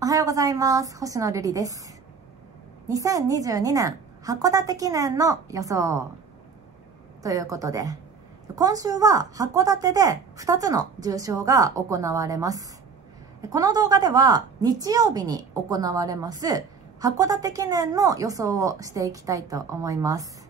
おはようございます。星野瑠璃です。2022年函館記念の予想ということで、今週は函館で2つの重賞が行われます。この動画では日曜日に行われます函館記念の予想をしていきたいと思います。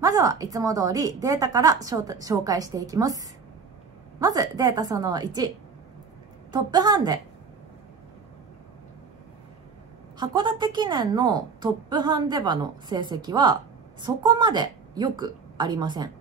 まずはいつも通りデータから紹介していきます。まずデータその1、トップハンデ。函館記念のトップハンデ馬の成績はそこまで良くありません。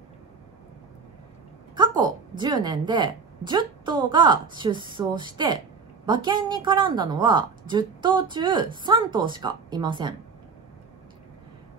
過去10年で10頭が出走して馬券に絡んだのは10頭中3頭しかいません。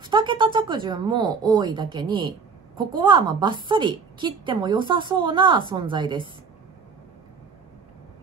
2桁着順も多いだけに、ここはまあバッサリ切っても良さそうな存在です。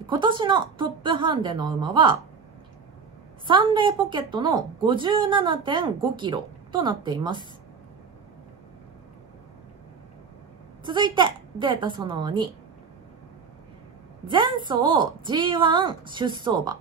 今年のトップハンデの馬は、サンレイポケットの57.5キロとなっています。続いてデータその2。前走 G1 出走馬。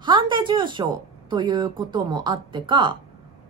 ハンデ重賞ということもあってか、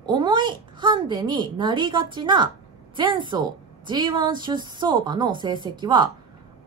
重いハンデになりがちな前走 G1 出走馬の成績は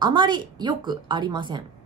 あまり良くありません。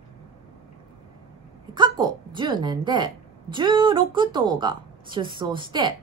過去10年で16頭が出走して、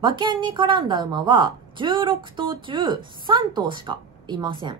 馬券に絡んだ馬は16頭中3頭しかいません。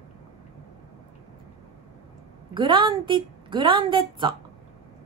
グランディ、グランデッツァ、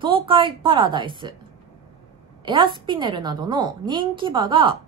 東海パラダイス、エアスピネルなどの人気馬が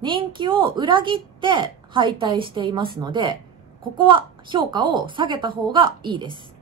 人気を裏切って敗退していますので、ここは評価を下げた方がいいです。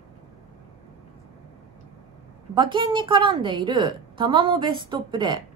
馬券に絡んでいるタマモベストプレ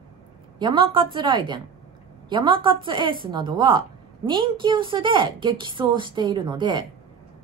イ、山勝ライデン、山勝エースなどは人気薄で激走しているので、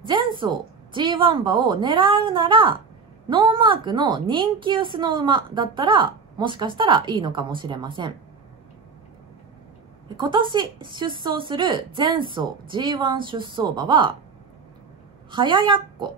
前走 G1 馬を狙うなら、ノーマークの人気薄の馬だったら、もしかしたらいいのかもしれません。今年出走する前走 G1 出走馬は、はややっこ、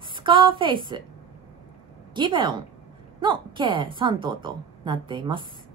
スカーフェイス、ギベオンの計3頭となっています。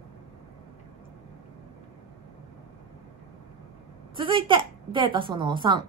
続いてデータその3。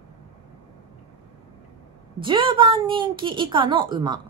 10番人気以下の馬。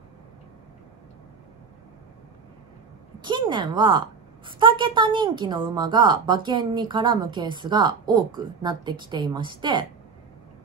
近年は2桁人気の馬が馬券に絡むケースが多くなってきていまして、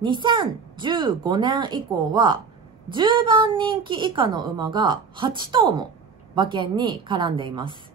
2015年以降は10番人気以下の馬が8頭も馬券に絡んでいます。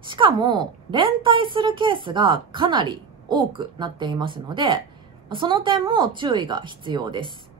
しかも連帯するケースがかなり多くなっていますので、その点も注意が必要です。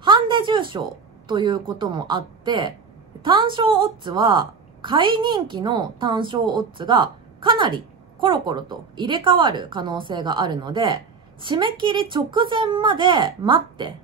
ハンデ重賞ということもあって、単勝オッズは、買い人気の単勝オッズがかなりコロコロと入れ替わる可能性があるので、締め切り直前まで待って、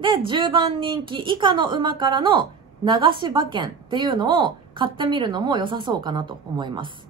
で、10番人気以下の馬からの流し馬券っていうのを買ってみるのも良さそうかなと思います。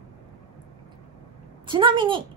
ちなみに、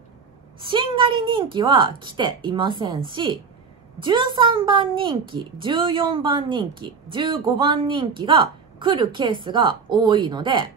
しんがり人気は来ていませんし、13番人気、14番人気、15番人気が来るケースが多いので、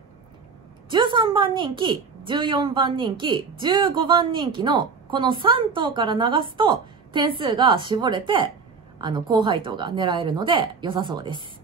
13番人気、14番人気、15番人気のこの3頭から流すと点数が絞れて、あの、高配当が狙えるので良さそうです。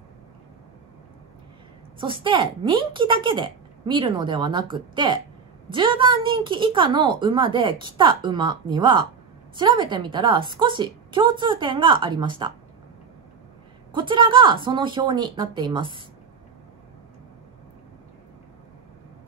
そして、人気だけで見るのではなくって、10番人気以下の馬で来た馬には、調べてみたら少し共通点がありました。こちらがその表になっています。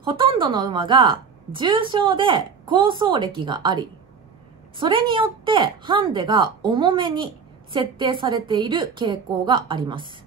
ほとんどの馬が重賞で構想歴があり、それによってハンデが重めに設定されている傾向があります。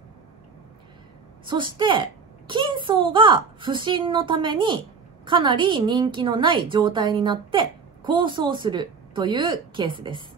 そして、金層が不振のためにかなり人気のない状態になって構想するというケースです。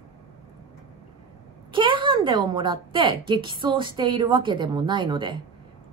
軽ハンデをもらって激走しているわけでもないので、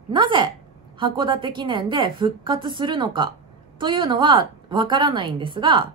なぜ函館記念で復活するのかというのはわからないんですが、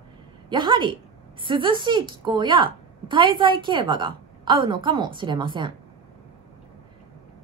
やはり涼しい気候や滞在競馬が合うのかもしれません。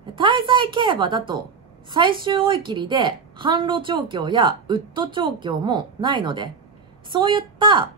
滞在競馬だと最終追い切りで販路調教やウッド調教もないので、そういった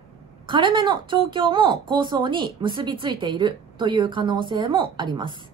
軽めの調教も構想に結びついているという可能性もあります。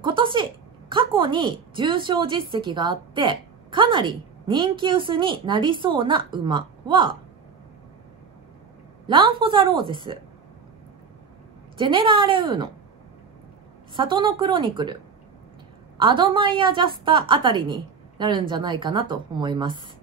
今年、過去に重賞実績があって、かなり人気薄になりそうな馬は、ランフォザローゼス、ジェネラーレウーノ、サトノクロニクル、アドマイヤ・ジャスタあたりになるんじゃないかなと思います。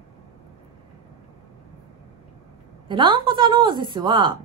ランフォザローゼスは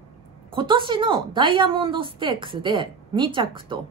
今年のダイヤモンドステークスで2着と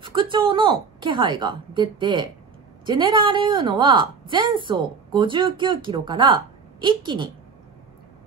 復調の気配が出て、ジェネラーレウーノは前走59キロから一気に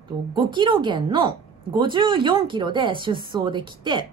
5キロ減の54キロで出走できて、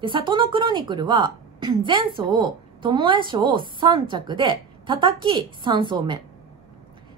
で、里のクロニクルは 前走巴賞3着で、叩き3走目。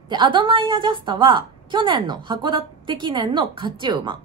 で、アドマイヤ・ジャスタは、去年の函館記念の勝ち馬。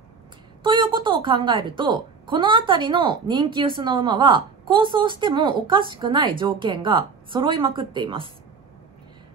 ということを考えると、この辺りの人気薄の馬は、構想してもおかしくない条件が揃いまくっています。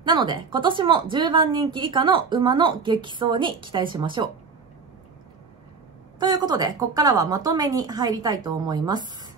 なので、今年も10番人気以下の馬の激走に期待しましょう。ということで、ここからはまとめに入りたいと思います。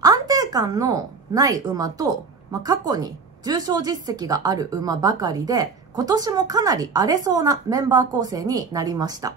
安定感のない馬と、まあ、過去に重賞実績がある馬ばかりで、今年もかなり荒れそうなメンバー構成になりました。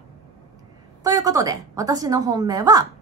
ということで、私の本命は、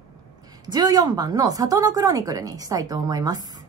14番の里のクロニクルにしたいと思います。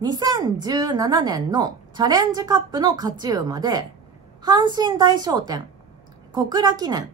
2017年のチャレンジカップの勝ち馬で、阪神大商店、小倉記念、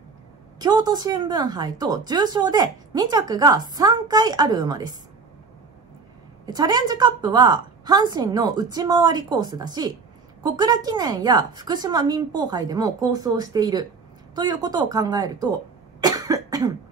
京都新聞杯と重賞で2着が3回ある馬です。チャレンジカップは阪神の内回りコースだし、小倉記念や福島民放杯でも構想しているということを考えると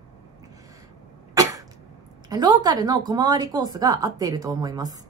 ローカルの小回りコースが合っていると思います。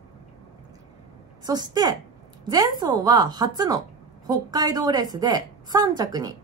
そして、前走は初の北海道レースで3着に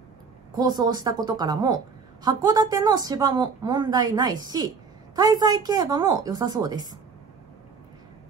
構想したことからも、函館の芝も問題ないし、滞在競馬も良さそうです。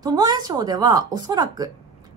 巴賞ではおそらく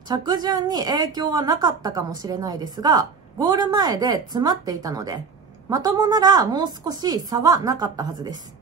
着順に影響はなかったかもしれないですが、ゴール前で詰まっていたので、まともならもう少し差はなかったはずです。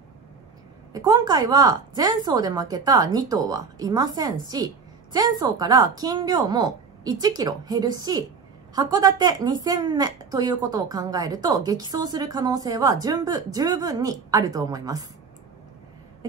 今回は前走で負けた2頭はいませんし、前走から斤量も1キロ減るし、函館2戦目ということを考えると激走する可能性は十分十分にあると思います。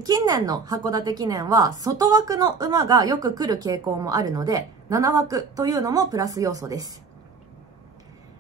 近年の函館記念は外枠の馬がよく来る傾向もあるので、7枠というのもプラス要素です。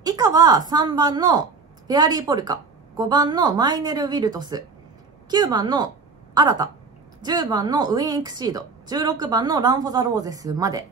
以下は3番のフェアリーポルカ、5番のマイネル・ウィルトス、9番の新た、10番のウィン・エクシード、16番のランフォザ・ローゼスまで。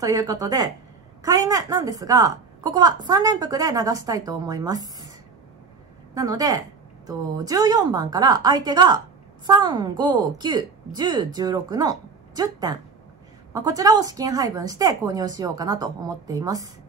ということで、買い目なんですが、ここは3連複で流したいと思います。なので、14番から相手が3、5、9、10、16の10点。まあ、こちらを資金配分して購入しようかなと思っています。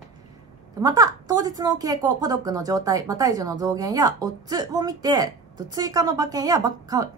また、当日の傾向、パドックの状態、馬体重の増減やオッズを見て、追加の馬券や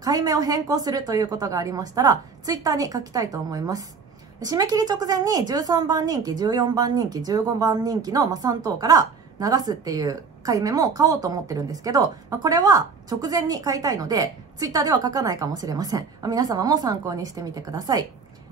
買い目を変更するということがありましたら、ツイッターに書きたいと思います。締め切り直前に13番人気、14番人気、15番人気の3頭から流すっていう買い目も買おうと思ってるんですけど、まあ、これは直前に買いたいので、ツイッターでは書かないかもしれません。皆様も参考にしてみてください。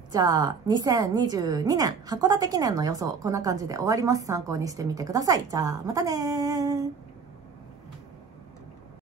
じゃあ、2022年函館記念の予想、こんな感じで終わります。参考にしてみてください。じゃあ、またね